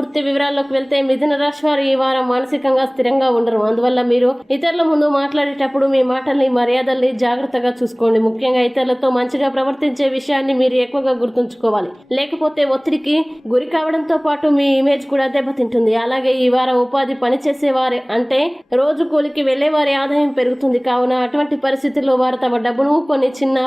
పూర్తి వివరాల్లోకి వెళ్తే మిథున రాశి వారు ఈ వారం మానసికంగా స్థిరంగా ఉండరు. అందువల్ల మీరు ఇతరుల ముందు మాట్లాడేటప్పుడు మీ మాటల్ని మర్యాదల్ని జాగ్రత్తగా చూసుకోండి. ముఖ్యంగా ఇతరులతో మంచిగా ప్రవర్తించే విషయాన్ని మీరు ఎక్కువగా గుర్తుంచుకోవాలి. లేకపోతే ఒత్తిడికి గురి కావడంతో పాటు మీ ఇమేజ్ కూడా దెబ్బతింటుంది. అలాగే ఈ వారం ఉపాధి పనిచేసే వారి అంటే రోజు కూలికి వెళ్ళే వారి ఆదాయం పెరుగుతుంది. కావున అటువంటి పరిస్థితుల్లో వారు తమ డబ్బును కొన్ని చిన్న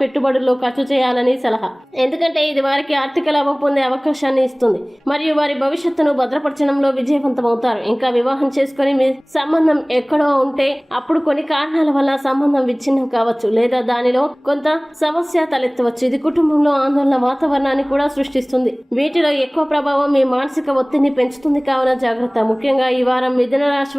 పెట్టుబడుల్లో ఖర్చు చేయాలని సలహా. ఎందుకంటే ఇది వారికి ఆర్థిక లాభం పొందే అవకాశాన్ని ఇస్తుంది. మరియు వారి భవిష్యత్తును భద్రపరచడంలో విజయవంతమవుతారు. ఇంకా వివాహం చేసుకొని మీ సంబంధం ఎక్కడో ఉంటే అప్పుడు కొన్ని కారణాల వల్ల సంబంధం విచ్ఛిన్నం కావచ్చు. లేదా దానిలో కొంత సమస్య తలెత్తవచ్చు. ఇది కుటుంబంలో ఆందోళన వాతావరణాన్ని కూడా సృష్టిస్తుంది. వీటిలో ఎక్కువ ప్రభావం మీ మానసిక ఒత్తిడిని పెంచుతుంది కావున జాగ్రత్త. ముఖ్యంగా ఈ వారం మిథున రాశి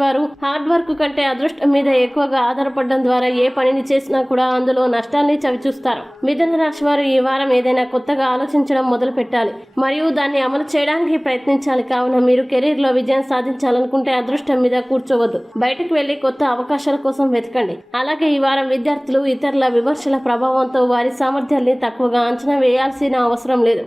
వారు హార్డ్ వర్క్ కంటే అదృష్టం మీద ఎక్కువగా ఆధారపడడం ద్వారా ఏ పనిని చేసినా కూడా అందులో నష్టాన్ని చవిచూస్తారు. మిథున రాశి వారు ఈ వారం ఏదైనా కొత్తగా ఆలోచించడం మొదలు పెట్టాలి మరియు దాన్ని అమలు చేయడానికి ప్రయత్నించాలి కావున మీరు కెరీర్లో విజయం సాధించాలనుకుంటే అదృష్టం మీద కూర్చోవద్దు. బయటకు వెళ్ళి కొత్త అవకాశాల కోసం వెతకండి. అలాగే ఈ వారం విద్యార్థులు ఇతరుల విమర్శల ప్రభావంతో వారి సామర్థ్యాల్ని తక్కువగా అంచనా వేయాల్సిన అవసరం లేదు.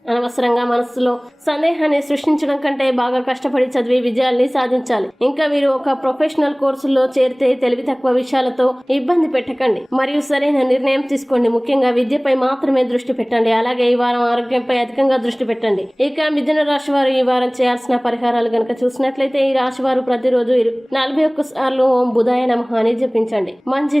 అనవసరంగా మనస్సులో సందేహాన్ని సృష్టించడం కంటే బాగా కష్టపడి చదివి విజయాల్ని సాధించాలి. ఇంకా మీరు ఒక ప్రొఫెషనల్ కోర్సులో చేరితే తెలివి తక్కువ విషయాలతో ఇబ్బంది పెట్టకండి. మరియు సరైన నిర్ణయం తీసుకోండి. ముఖ్యంగా విద్యపై మాత్రమే దృష్టి పెట్టండి. అలాగే ఈ వారం ఆరోగ్యంపై అధికంగా దృష్టి పెట్టండి. ఇక మిథున రాశి వారు ఈ వారం చేయాల్సిన పరిహారాలు గనక చూసినట్లయితే ఈ రాశి వారు ప్రతిరోజు నలభై ఒక్క సార్లు ఓం బుధాయ నమః అని జపించండి. మంచి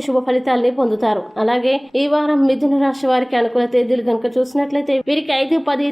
శుభ ఫలితాల్ని పొందుతారు. అలాగే ఈ వారం మిథున రాశి వారికి అనుకూల తేదీలు గనక చూసినట్లయితే వీరికి ఐదు పది